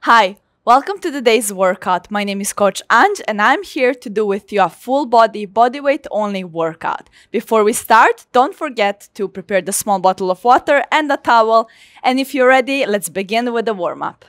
Hi, welcome to today's workout. My name is Coach Anj and I'm here to do with you a full body, body weight only workout. Before we start, don't forget to prepare the small bottle of water and a towel. And if you're ready, let's begin with the warm up.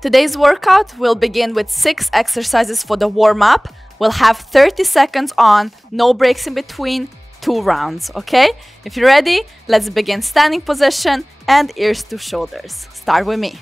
Today's workout will begin with six exercises for the warm up. We'll have 30 seconds on, no breaks in between, two rounds, okay? If you're ready, let's begin standing position and ears to shoulders. Start with me.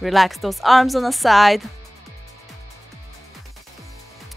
Relax those arms on the side.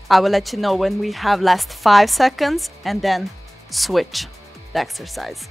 I will let you know when we have last five seconds and then switch the exercise.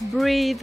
Breathe.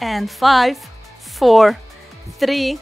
And five, four, three,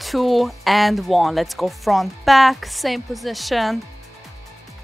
two, and one. Let's go front, back, same position.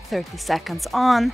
30 seconds on.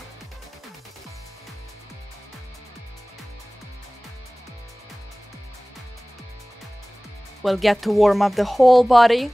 We'll get to warm up the whole body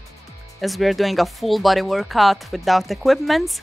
as we're doing a full body workout without equipment.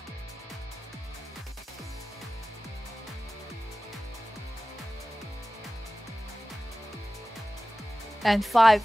And five,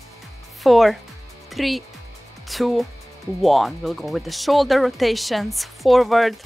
four, three, two, one. We'll go with the shoulder rotations forward.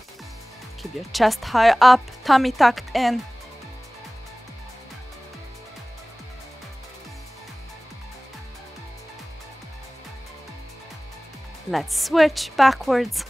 Keep your chest high up, tummy tucked in. Let's switch backwards.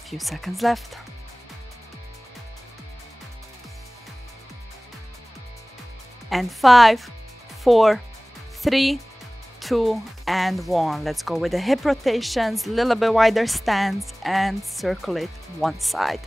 Few seconds left. And five, four, three, two, and one. Let's go with the hip rotations, a little bit wider stance, and circulate one side.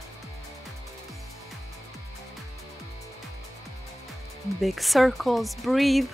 Big circles, breathe.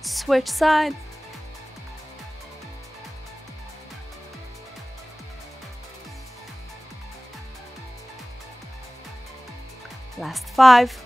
Switch side. Last five,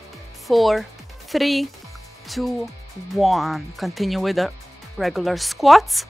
four, three, two, one. Continue with the regular squats.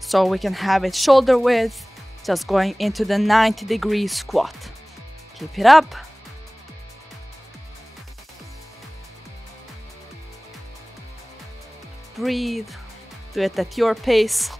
So we can have it shoulder width, just going into the 90 degree squat. Keep it up. Breathe. Do it at your pace.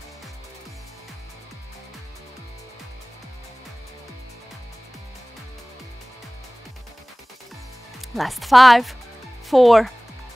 Last five, four,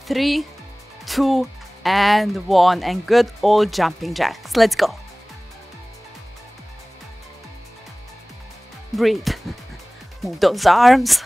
three, two, and one. And good old jumping jacks. Let's go. Breathe. Move those arms.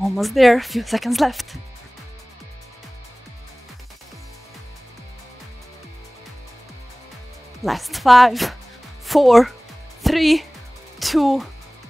Almost there, few seconds left. Last five, four, three, two,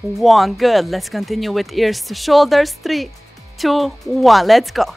one. Good. Let's continue with ears to shoulders. Three, two, one. Let's go.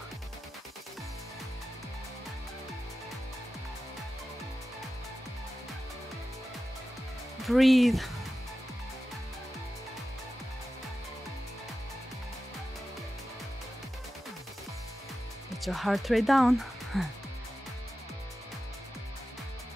Breathe. Get your heart rate down.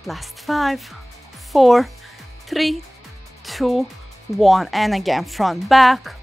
Last five, four, three, two, one. And again, front, back.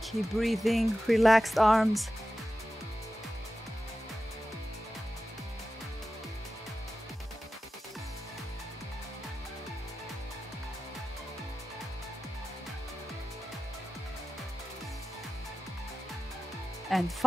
Keep breathing, relaxed arms.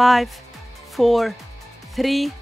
Five, four, three,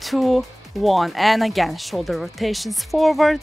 two, one. And again, shoulder rotations forward.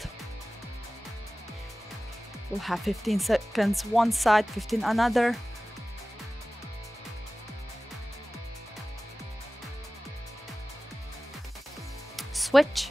We'll have 15 seconds one side, 15 another. Switch.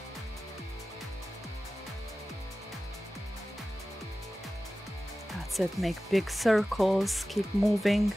That's it, make big circles, keep moving.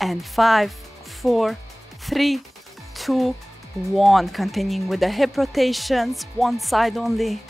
and five, four, three, two, one. Continuing with the hip rotations, one side only.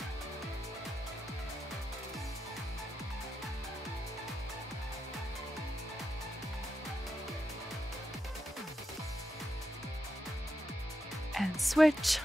And switch.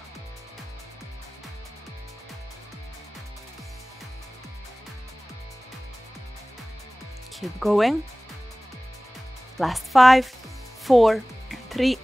Keep going. Last five, four, three,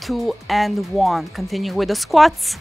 two, and one. Continue with the squats.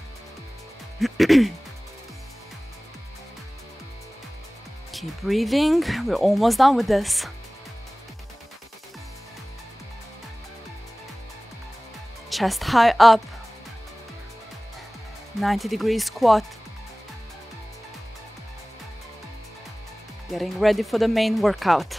Keep breathing. We're almost done with this. Chest high up. 90 degree squat. Getting ready for the main workout.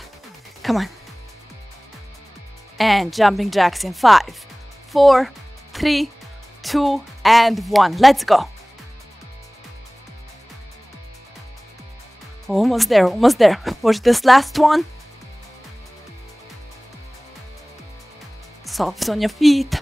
Come on. And jumping jacks in five, four, three, two, and one. Let's go. Almost there, almost there. Watch this last one. Soft on your feet,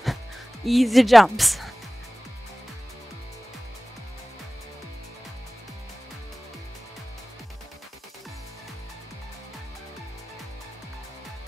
easy jumps.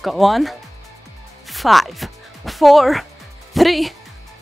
Go on. Four, three,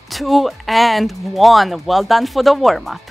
two, and one. Well done for the warm up.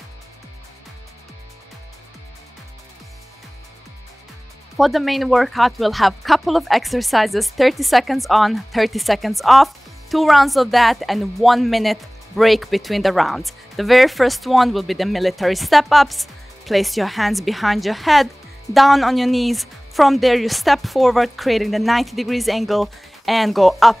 For the main workout, we'll have a couple of exercises 30 seconds on, 30 seconds off, two rounds of that, and one minute break between the rounds. The very first one will be the military step ups. Place your hands behind your head, down on your knees. From there, you step forward, creating the 90 degrees angle, and go up.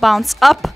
Bounce up,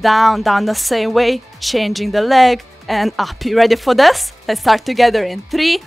down, down the same way, changing the leg, and up. You ready for this? Let's start together in three,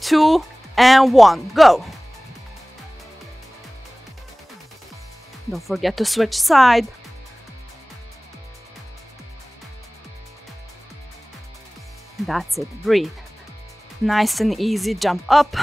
two, and one. Go. Don't forget to switch side. That's it, breathe. Nice and easy, jump up.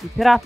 Keep it up.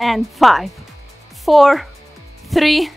And five, four, three,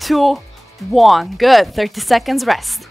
two, one. Good, 30 seconds rest.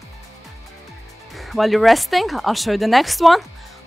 While you're resting, I'll show you the next one.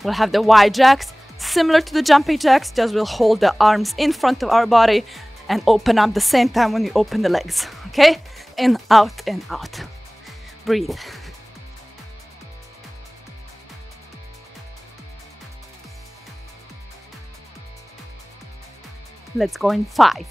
We'll have the Y jacks Similar to the jumping jacks, just we'll hold the arms in front of our body and open up the same time when you open the legs. Okay? In, out, and out. Breathe. Let's go in five,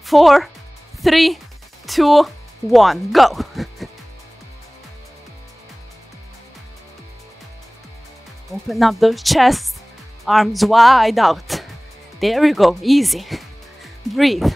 four, three, two, one, go. Open up the chest, arms wide out. There we go, easy. Breathe.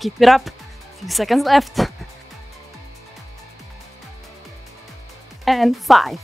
Keep it up. Few seconds left. And five,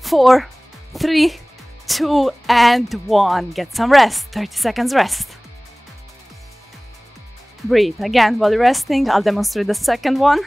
four, three, two, and one. Get some rest. 30 seconds rest breathe. Again, while you're resting, I'll demonstrate the second one.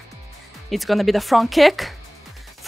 It's gonna be the front kick.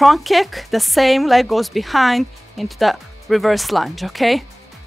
Front kick, the same leg goes behind into the reverse lunge, okay?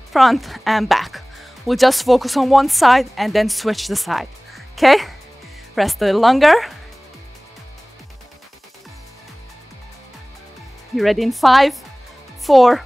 Front and back. We'll just focus on one side and then switch the side, okay? Rest a little longer. You ready in five, four,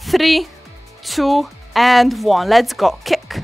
three, two, and one. Let's go. Kick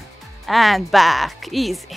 and back. Easy.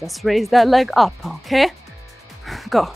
Just raise that leg up, okay? Go.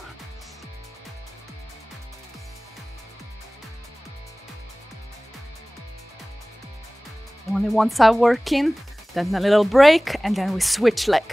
Only one side working, then a little break, and then we switch leg.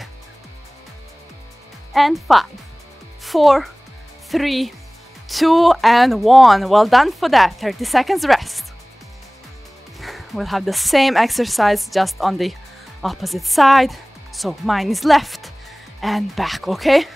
And five, four, three, two, and one. Well done for that. 30 seconds rest. We'll have the same exercise just on the opposite side. So mine is left and back, okay?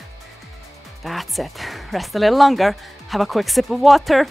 That's it. Rest a little longer. Have a quick sip of water.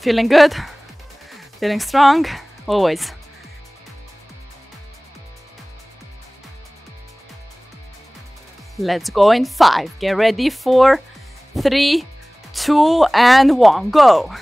Feeling good? Feeling strong? Always. Let's go in five. Get ready for three, two, and one. Go.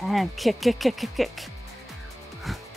And kick, kick, kick, kick, kick.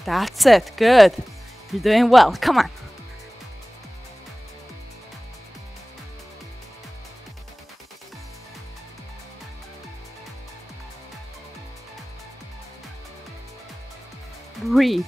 That's it. Good. You're doing well. Come on. Breathe.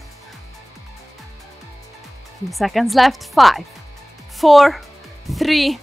Few seconds left. Five, four, three,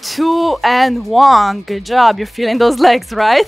two, and one. Good job. You're feeling those legs, right?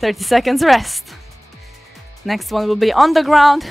30 seconds rest. Next one will be on the ground.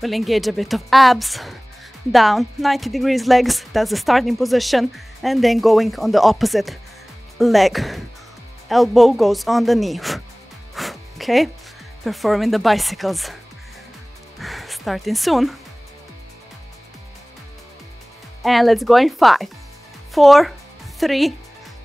We'll engage a bit of abs. Down, 90 degrees legs. That's the starting position. And then going on the opposite leg. Elbow goes on the knee. Okay? Performing the bicycles. Starting soon. And let's go in five, four, three,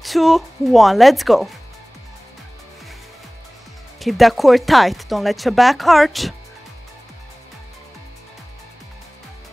two, one. Let's go. Keep that core tight. Don't let your back arch.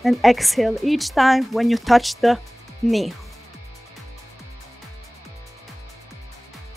And exhale each time when you touch the knee.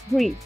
Breathe.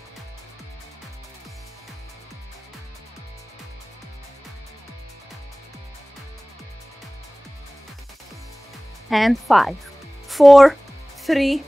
and five, four, three,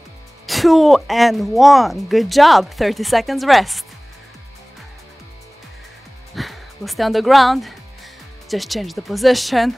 two, and one. Good job. 30 seconds rest. We'll stay on the ground, just change the position.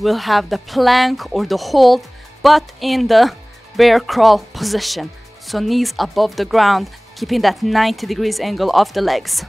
We'll have the plank or the hold, but in the bear crawl position. So knees above the ground, keeping that 90 degrees angle of the legs.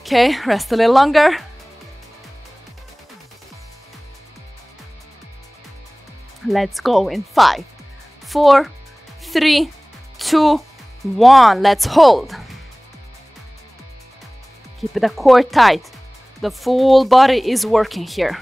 Okay, rest a little longer. Let's go in five, four, three, two, one. Let's hold. Keep the core tight. The full body is working here.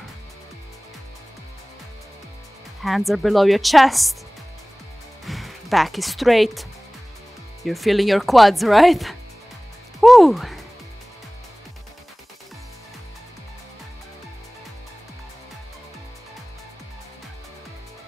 Hands are below your chest. Back is straight. You're feeling your quads, right? Woo!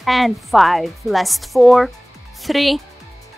and five. Last four, three,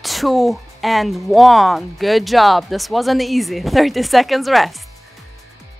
two, and one. Good job. This wasn't easy. 30 seconds rest.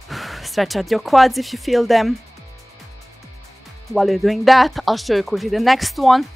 Stretch out your quads if you feel them. While you're doing that, I'll show you quickly the next one.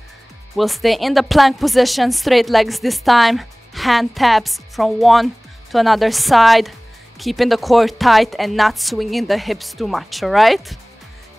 We'll stay in the plank position, straight legs this time. Hand taps from one to another side, keeping the core tight and not swinging the hips too much, all right?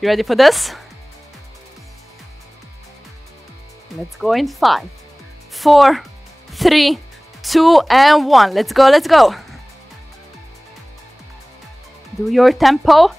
You ready for this? Let's go in five, four, three, two, and one. Let's go, let's go. Do your tempo.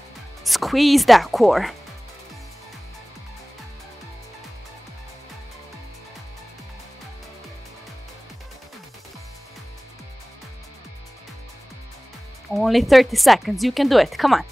Squeeze that core. Only 30 seconds. You can do it. Come on.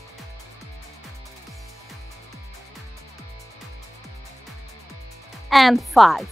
and five,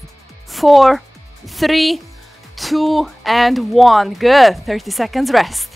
four, three, two, and one. Good. 30 seconds rest.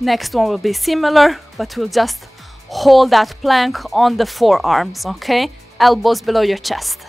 Next one will be similar, but we'll just hold that plank on the forearms, okay? Elbows below your chest.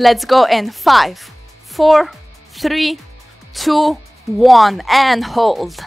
Let's go in five, four, three, two, one, and hold.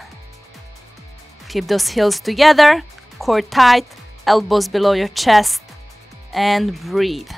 Keep those heels together, core tight, elbows below your chest, and breathe.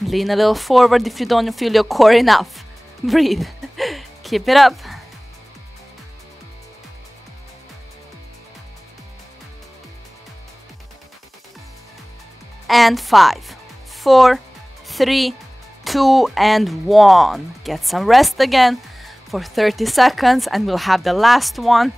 Lean a little forward if you don't feel your core enough. Breathe. Keep it up. And five, four, three, two, and one. Get some rest again for 30 seconds, and we'll have the last one.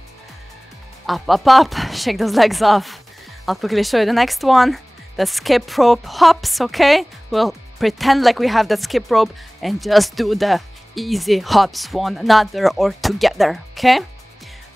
Up, up, up. Shake those legs off. I'll quickly show you the next one. The skip rope hops, okay? We'll pretend like we have that skip rope and just do the easy hops one another or together, okay?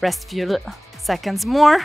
Rest a few seconds more.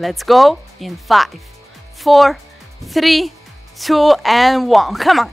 Let's go in five, four, three, two, and one. Come on.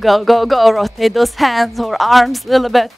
Go, go, go. Rotate those hands or arms a little bit.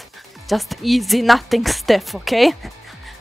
Just easy, nothing stiff, okay?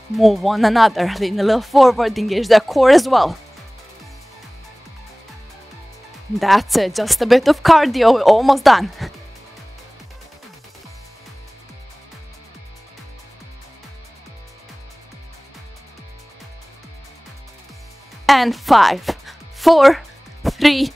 Move one another. Lean a little forward, engage the core as well. That's it, just a bit of cardio, we're almost done. And five, four, three,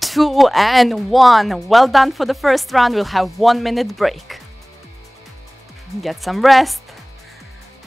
two, and one. Well done for the first round. We'll have one minute break. Get some rest.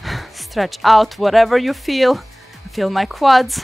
Stretch out whatever you feel. I feel my quads.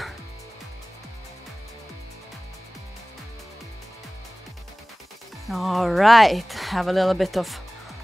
All right, have a little bit of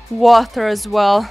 water as well.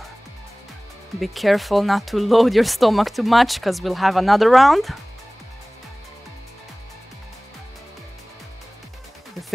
Be careful not to load your stomach too much because we'll have another round.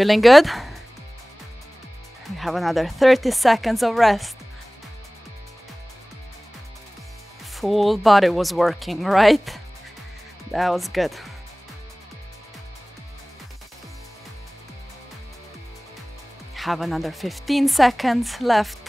Feeling good? We have another 30 seconds of rest. Full body was working, right? That was good. Have another 15 seconds left.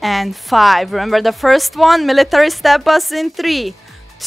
And five. Remember the first one? Military step ups in three,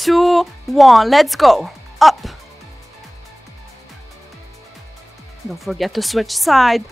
two, one. Let's go. Up. Don't forget to switch side.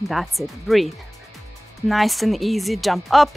That's it. Breathe. Nice and easy. Jump up.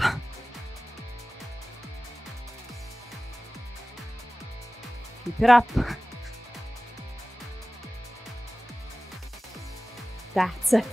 Keep it up. That's it.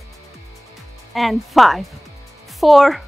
And five, four,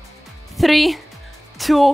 three, two,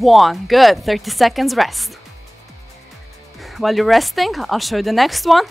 one. Good. 30 seconds rest. While you're resting, I'll show you the next one.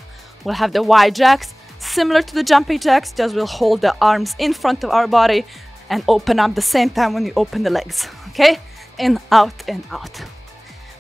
We'll have the Y jacks. Similar to the jumping jacks, just we'll hold the arms in front of our body and open up the same time when you open the legs. Okay? In, out, in, out.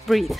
Breathe.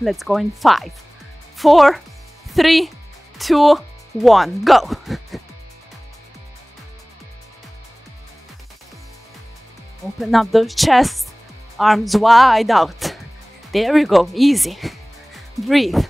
Let's go in five, four, three, two, one. Go. Open up those chests, arms wide out. There we go, easy. Breathe.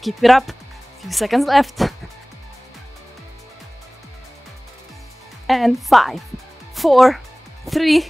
Keep it up. Few seconds left. And five, four, three,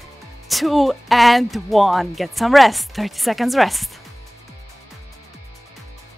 two, and one. Get some rest. 30 seconds rest.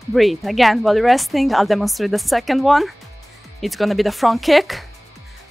Breathe. Again, while resting, I'll demonstrate the second one. It's gonna be the front kick.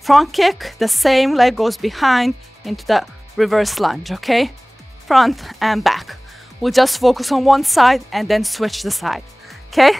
Front kick, the same leg goes behind into the reverse lunge, okay? Front and back. We'll just focus on one side and then switch the side, okay?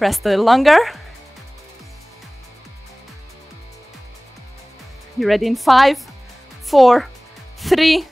Rest a little longer. You ready in five, four, three,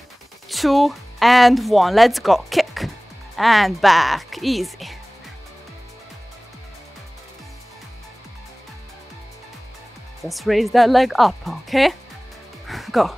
two, and one. Let's go. Kick and back. Easy. Just raise that leg up, okay? Go.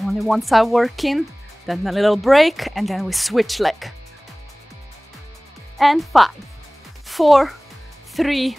Only one side working, then a little break, and then we switch leg and five, four, three,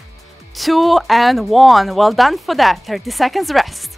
two, and one. Well done for that. 30 seconds rest.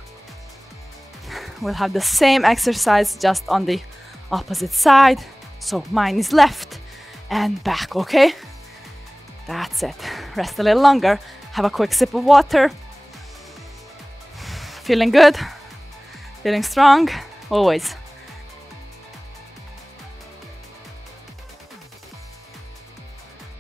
We'll have the same exercise just on the opposite side. So mine is left and back, okay? That's it. Rest a little longer. Have a quick sip of water. Feeling good? Feeling strong? Always.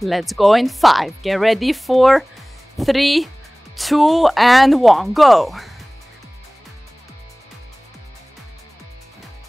Let's go in five. Get ready for three, two, and one. Go.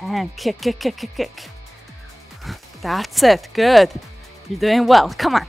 And kick, kick, kick, kick, kick. That's it. Good. You're doing well. Come on.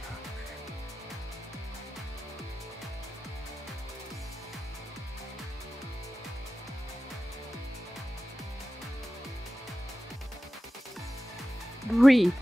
Breathe.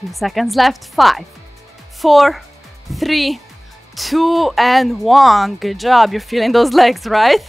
Few seconds left. Five, four, three, two, and one. Good job. You're feeling those legs, right?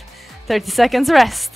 30 seconds rest.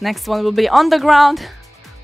Next one will be on the ground.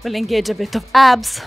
We'll engage a bit of abs.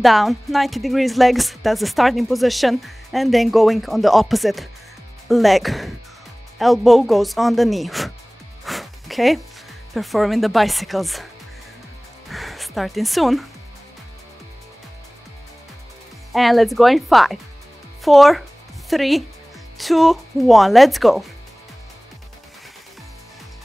Down, 90 degrees legs. That's the starting position. And then going on the opposite leg. Elbow goes on the knee. Okay? Performing the bicycles. Starting soon. And let's go in five, four, three, two, one. Let's go.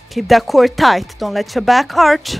Keep that core tight. Don't let your back arch.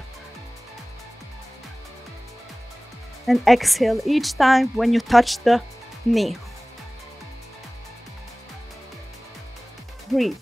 And exhale each time when you touch the knee. Breathe.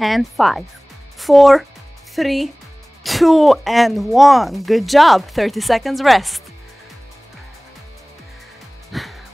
And five, four, three, two, and one. Good job. 30 seconds rest.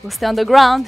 We'll stay on the ground.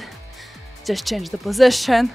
Just change the position.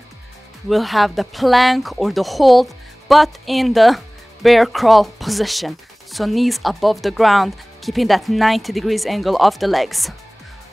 We'll have the plank or the hold, but in the bear crawl position. So knees above the ground, keeping that 90 degrees angle of the legs.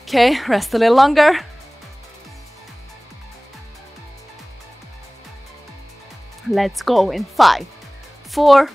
Okay, rest a little longer. Let's go in five, four,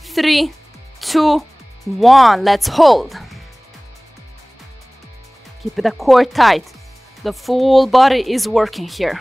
three, two, one. Let's hold. Keep the core tight. The full body is working here.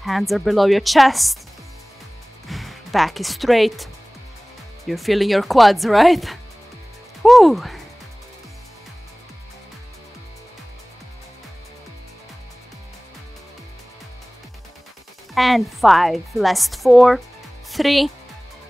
Hands are below your chest. Back is straight. You're feeling your quads, right? Whoo! And five. Last four, three,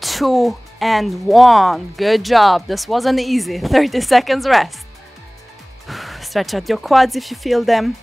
two, and one. Good job. This wasn't easy. 30 seconds rest. Stretch out your quads if you feel them.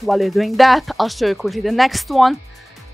While you're doing that, I'll show you quickly the next one.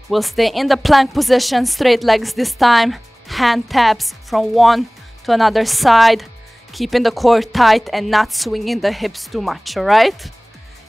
We'll stay in the plank position, straight legs this time. Hand taps from one to another side, keeping the core tight and not swinging the hips too much, all right?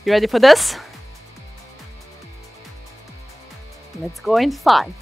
You ready for this? Let's go in five,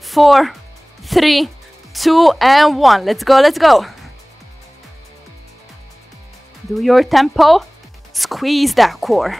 four, three, two, and one. Let's go, let's go. Do your tempo. Squeeze that core.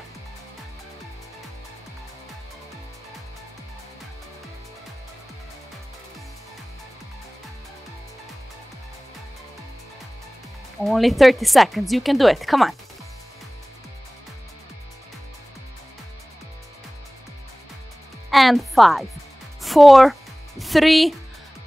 Only 30 seconds. You can do it. Come on. And five, four, three,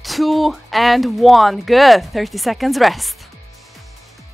two, and one. Good. 30 seconds rest.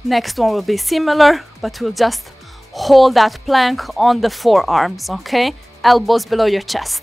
Next one will be similar, but we'll just hold that plank on the forearms, okay? Elbows below your chest.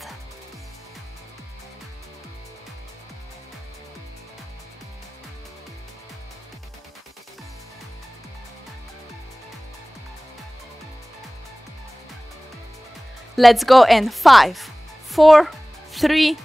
Let's go in five, four, three,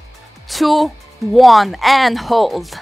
two, one, and hold.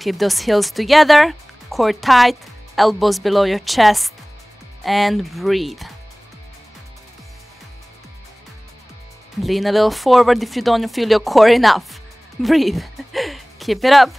Keep those heels together, core tight, elbows below your chest, and breathe. Lean a little forward if you don't feel your core enough. Breathe. Keep it up.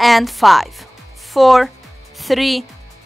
And five, four, three,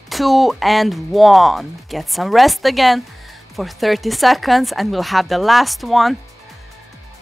two, and one. Get some rest again for 30 seconds, and we'll have the last one.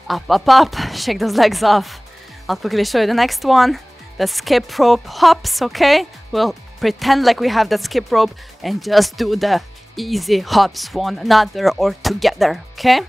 Up, up, up. Shake those legs off. I'll quickly show you the next one. The skip rope hops, okay? We'll pretend like we have that skip rope and just do the easy hops one another or together, okay?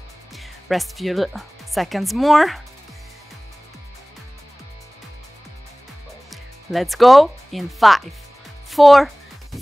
Rest a few seconds more. Let's go in five, four,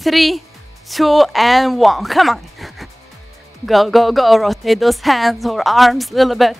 three, two, and one. Come on. Go, go, go. Rotate those hands or arms a little bit.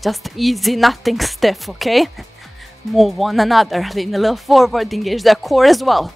Just easy, nothing stiff, okay? Move one another. Lean a little forward, engage the core as well.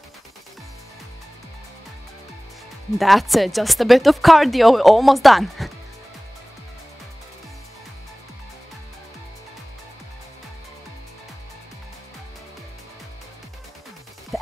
That's it, just a bit of cardio, we're almost done.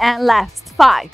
and last. Five,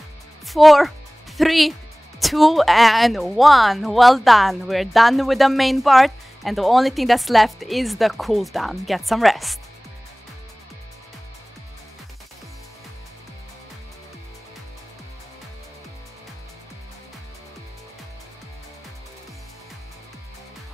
four, three, two, and one. Well done. We're done with the main part, and the only thing that's left is the cooldown. Get some rest.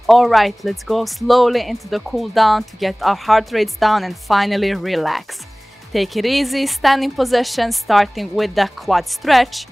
All right, let's go slowly into the cool down to get our heart rates down and finally relax. Take it easy, standing position, starting with the quad stretch.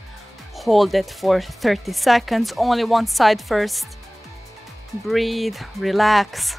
Hold it for 30 seconds, only one side first. Breathe, relax.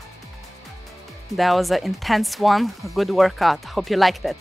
That was an intense one, a good workout. Hope you liked it.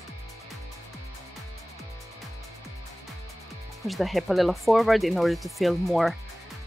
Push the hip a little forward in order to feel more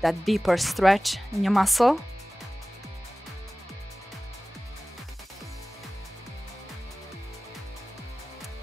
that deeper stretch in your muscle.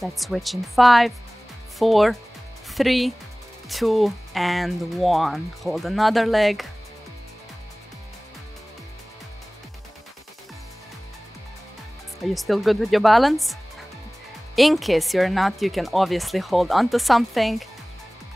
Let's switch in five, four, three, two, and one. Hold another leg. Are you still good with your balance? In case you're not, you can obviously hold onto something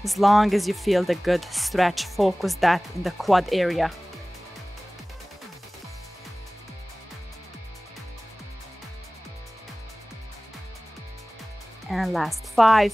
as long as you feel the good stretch. Focus that in the quad area. And last five,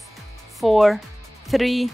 four, three,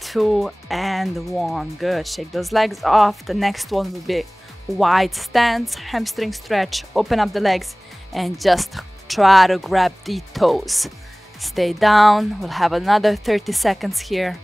two, and one. Good. Shake those legs off. The next one will be wide stance, hamstring stretch. Open up the legs and just try to grab the toes. Stay down. We'll have another 30 seconds here.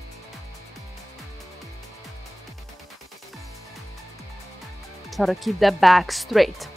Try to keep that back straight.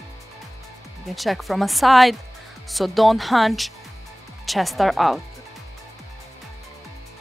You can check from a side, so don't hunch chest are out.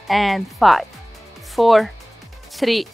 And five, four, three,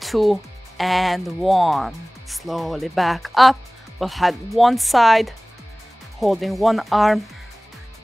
two, and one. Slowly back up. We'll head one side, holding one arm,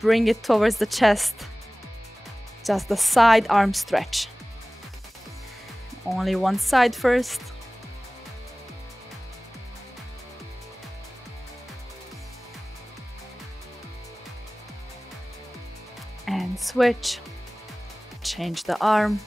bring it towards the chest. Just the side arm stretch. Only one side first. Switch change the arm.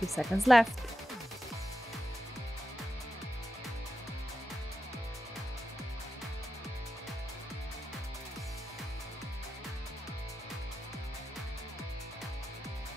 Few seconds left.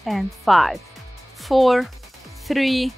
And five four three,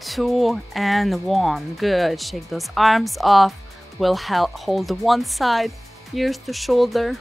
two, and one. Good. Shake those arms off. We'll hold one side, ears to shoulder.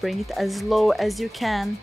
Bring it as low as you can.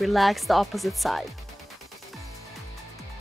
Relax the opposite side.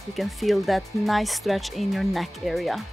You can feel that nice stretch in your neck area.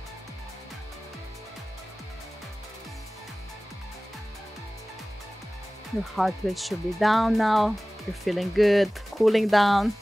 Your heart rate should be down now. You're feeling good, cooling down.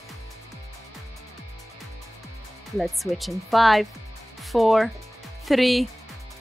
Let's switch in five, four, three,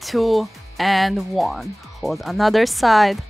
two, and one. Hold another side.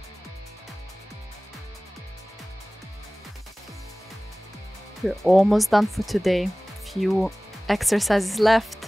We're almost done for today. Few exercises left.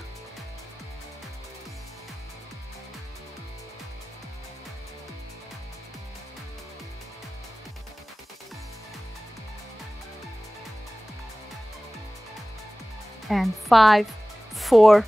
And five, four,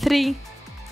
three,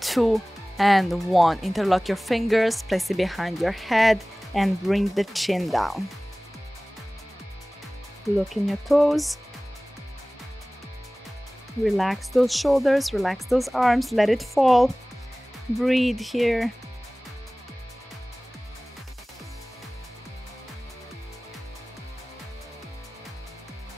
two, and one. Interlock your fingers, place it behind your head, and bring the chin down. Look in your toes. Relax those shoulders, relax those arms, let it fall. Breathe here.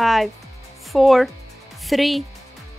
Five, four, three,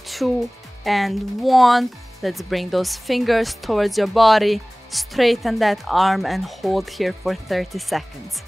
two, and one. Let's bring those fingers towards your body, straighten that arm and hold here for 30 seconds.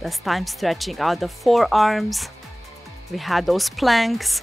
This time stretching out the forearms. We had those planks.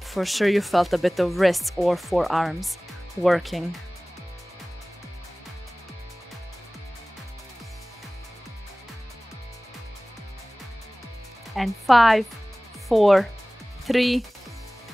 For sure you felt a bit of wrists or forearms working. And five, four, three,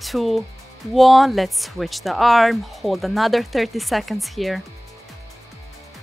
two, one. Let's switch the arm. Hold another 30 seconds here.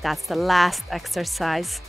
That's the last exercise.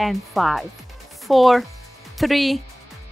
and five, four, three,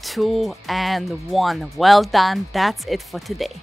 two, and one. Well done. That's it for today.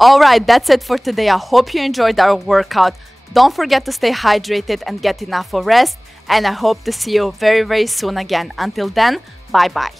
All right, that's it for today. I hope you enjoyed our workout. Don't forget to stay hydrated and get enough of rest. And I hope to see you very, very soon again. Until then, bye bye.